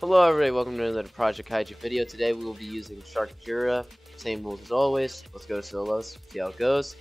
Hello everybody, welcome to another Project Kaiju video. Today we will be using Shark Jira. Same rules as always. Let's go to solos, see how it goes.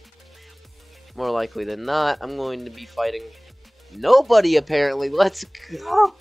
More likely than not, I'm going to be fighting nobody apparently. Let's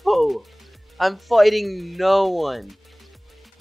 go! I'm fighting no one.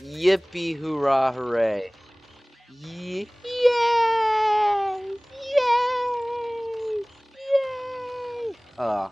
Yippee hoorah hooray. Yay! Yay! Yay! Ah.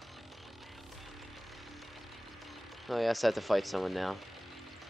Yes, I have to fight someone now.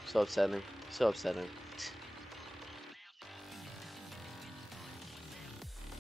So upsetting. So upsetting.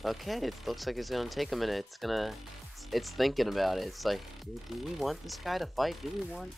okay, it looks like it's gonna take a minute. It's gonna... It's, it's thinking about it. It's like, do, do we want this guy to fight? Do we want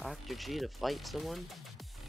Dr. G to fight someone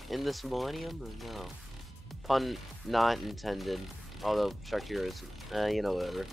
in this millennium or no? Pun not intended. Although Sharkira is, uh, you know, whatever.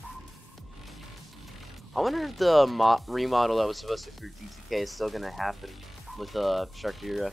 I wonder if the remodel that was supposed to for G2K is still gonna happen with uh, Sharkira.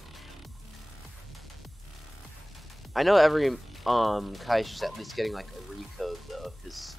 I know every um is at least getting like a recode though, because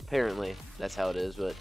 apparently that's how it is. But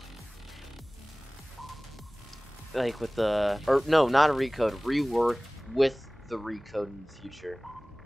like with the or no, not a recode, rework with the recode in the future.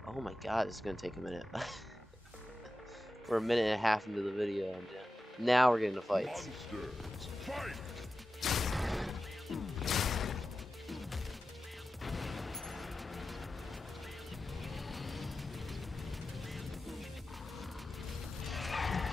Oh my god, this is gonna take a minute. we're a minute and a half into the video. Now we're getting to fights. Fight!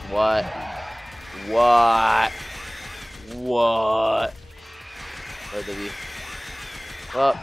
What? What? What? OW. Well,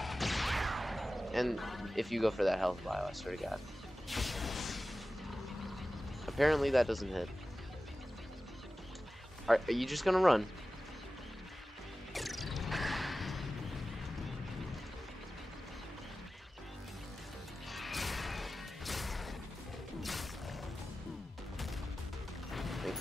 and if you go for that health bio, I swear to God. Apparently that doesn't hit. Are, are you just gonna run?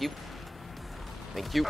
Thank you. Thank you.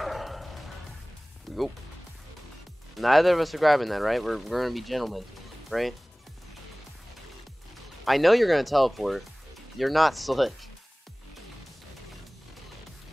Go. Neither of us are grabbing that, right? We're, we're gonna be gentlemen, right? I know you're gonna teleport. You're not slick.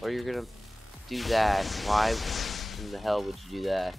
Or you're gonna do that. Why in the hell would you do that?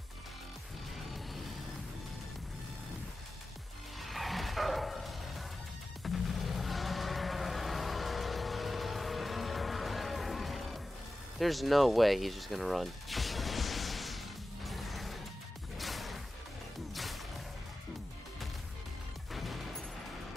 There's no way he's just gonna run.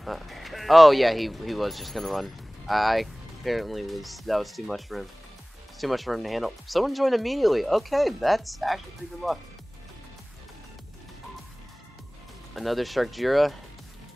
Uh, oh yeah, he he was just gonna run. I apparently was that was too much for him. It's too much for him to handle. Someone joined immediately. Okay, that's actually pretty good luck. Another Shark Jira.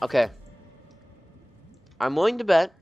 Okay. I'm willing to bet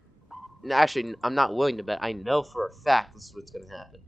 actually, I'm not willing to bet. I know for a fact this is what's going to happen.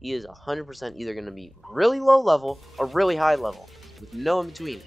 He is 100% either going to be really low level or really high level, with no in between.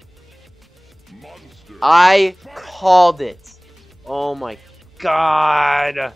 Monster. I called it. Oh my god.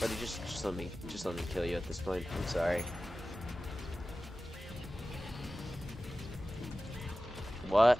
Buddy, just just let me just let me kill you at this point. I'm sorry. What?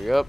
Yep.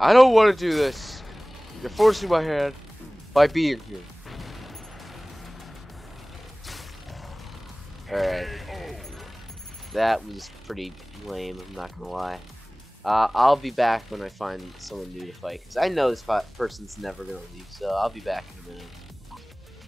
I don't want to do this. You're forcing my hand by being here. Alright. That was pretty lame, I'm not gonna lie. Uh, I'll be back when I find someone new to fight, because I know this person's never gonna leave, so I'll be back in a minute.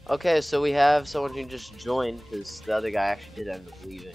Okay, so we have someone who just joined, because the other guy actually did end up leaving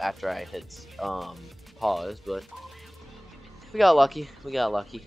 after I hit um, pause, but we got lucky. We got lucky.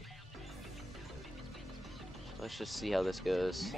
Let's just see how this goes.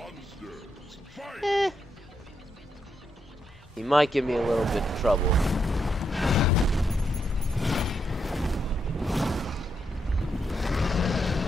Eh. He might give me a little bit of trouble.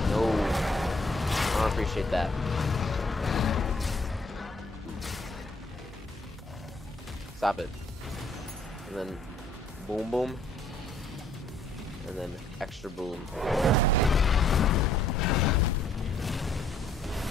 No. I don't appreciate that. Stop it. And then boom boom and then extra boom.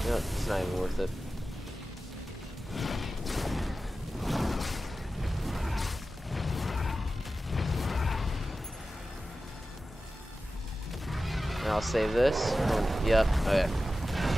You know, it's not even worth it. And I'll save this. Oh, yep, oh, okay.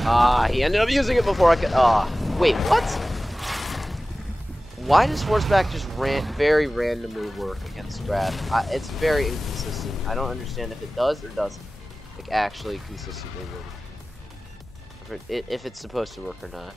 Ah, he ended up using it before I could- ah. Wait, what? Why does horseback just ran very randomly work against? I, it's very inconsistent. I don't understand if it does or doesn't. Like actually consistently work. If, it, if it's supposed to work or not.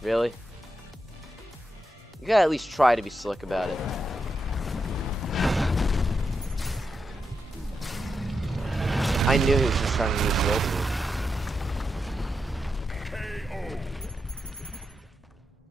Really? You gotta at least try to be slick about it. I knew he was just trying to use the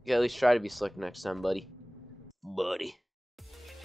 You at least try to be slick next time, buddy. Buddy.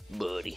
Buddy.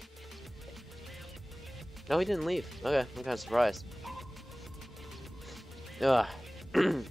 No, he didn't leave. Okay, I'm kind of surprised. Ugh. Clear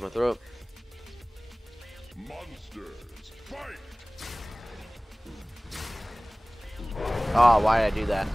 my throat. Monsters, fight! Oh, why did I do that?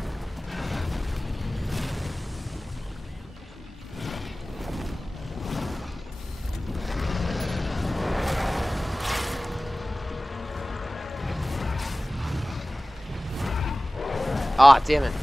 Ah, damn it.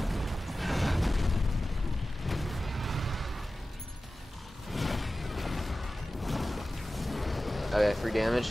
Okay, free damage.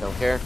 Don't care.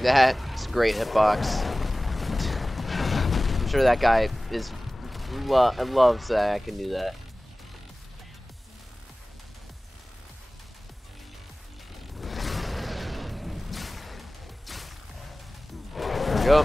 That's great hitbox. I'm sure that guy is lo loves that I can do that. Go.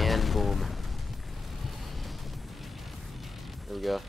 And boom. There we go.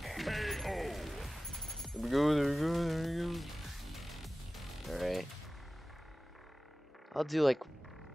There we go, there we go, there we go. Alright. I'll do like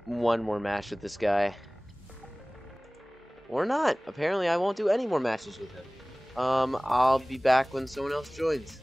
one more match with this guy. Or not. Apparently I won't do any more matches with him. Um, I'll be back when someone else joins.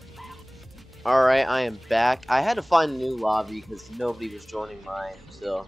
Alright, I am back. I had to find a new lobby because nobody was joining mine, so...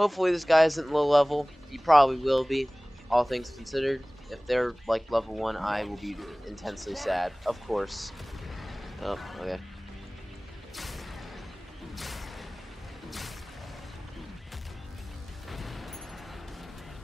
Hopefully this guy isn't low level. He probably will be, all things considered. If they're like level 1, I will be intensely sad. Of course. Oh, okay.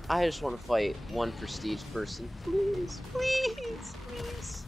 I just want to fight one prestige person. Please, please, please.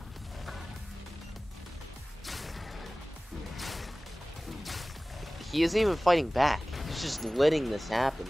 He isn't even fighting back. He's just letting this happen.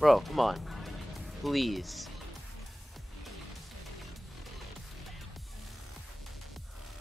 Bro, come on. Please.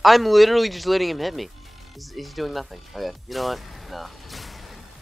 I'm literally just letting him hit me. He's, he's doing nothing. Okay, you know what? No. I'm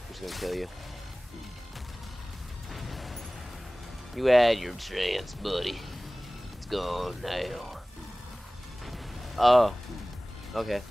just gonna kill you. You had your chance, buddy. It's gone now. Oh. Okay.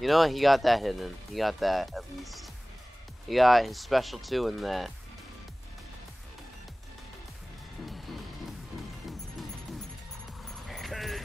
You know what? He got that hidden. He got that, at least. He got his special two in that.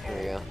There we go.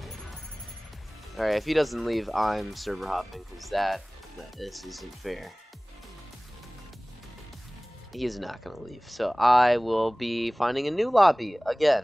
Alright, if he doesn't leave, I'm server hopping, because that, that, this isn't fair. He's not going to leave. So I will be finding a new lobby again.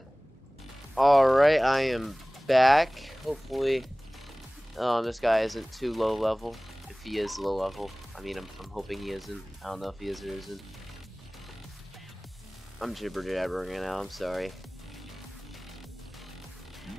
Alright, I am back. Hopefully um, this guy isn't too low level. If he is low level, I mean, I'm, I'm hoping he isn't. I don't know if he is or isn't. I'm jibber jabbering right now. I'm sorry.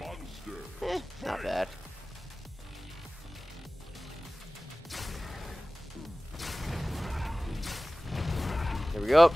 Monster. Eh, not bad. There we go.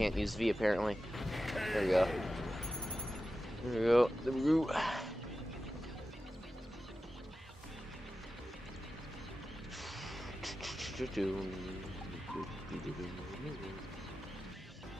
Can't use V apparently. There we go. There we go. There we go.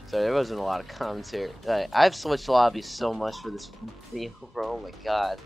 Sorry, there wasn't a lot of commentary. Right, I've switched lobbies so much for this video, bro. Oh my god.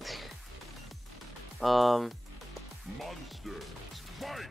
Um. Monsters, fight!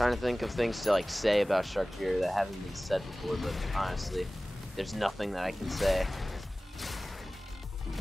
Trying to think of things to like say about Shark Jira that haven't been said before, but honestly, there's nothing that I can say.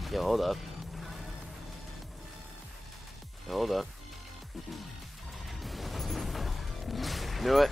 Yo, hold up. Yo, hold up. Knew it.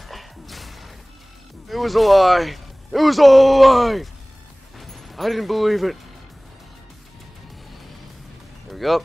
It was a lie. It was all a lie. I didn't believe it. There we go.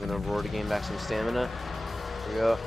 I'm gonna roar to gain back some stamina. We go.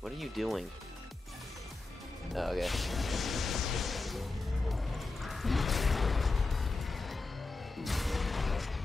What are you doing? Oh, okay.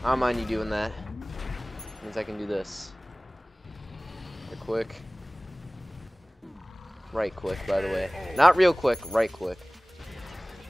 I don't mind you doing that. Means I can do this. Right quick. Right quick, by the way. Not real quick, right quick.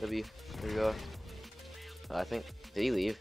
W. There we go. Uh, I think. Did he leave?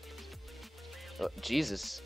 Oh, Jesus.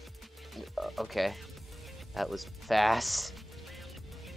Uh, okay. That was fast.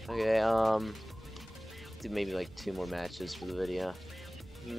Okay, um. Do maybe like two more matches for the video.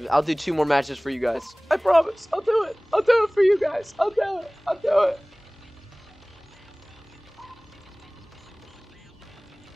I'll do two more matches for you guys. I promise. I'll do it. I'll do it for you guys. I'll do it. I'll do it.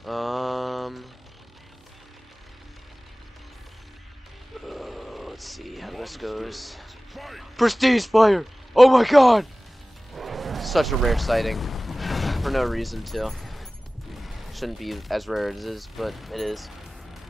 Um. uh, let's see how this goes. Prestige Fire! Oh my god! Such a rare sighting. For no reason, too. Shouldn't be as rare as it is, but it is.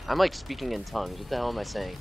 I'm like speaking in tongues. What the hell am I saying?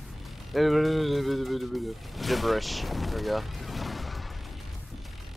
Gibberish. There we go.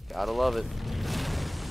Gotta love it.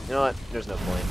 You know what? There's no point.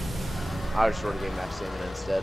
I'll just short game max stamina instead.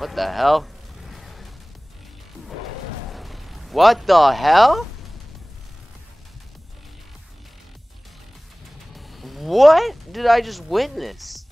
What the hell? What the hell? What did I just witness?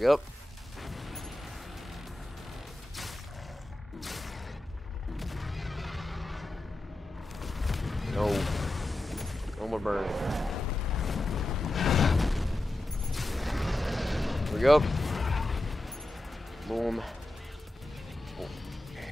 Go. No. No more burn. Here we go. Boom.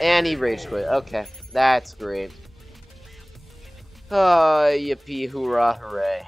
And he rage quit. Okay. That's great. Ah, yippee, hoorah, hooray.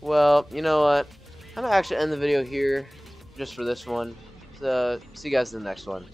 Well, you know what? I'm gonna actually end the video here, just for this one. So, see you guys in the next one.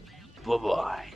Bye-bye.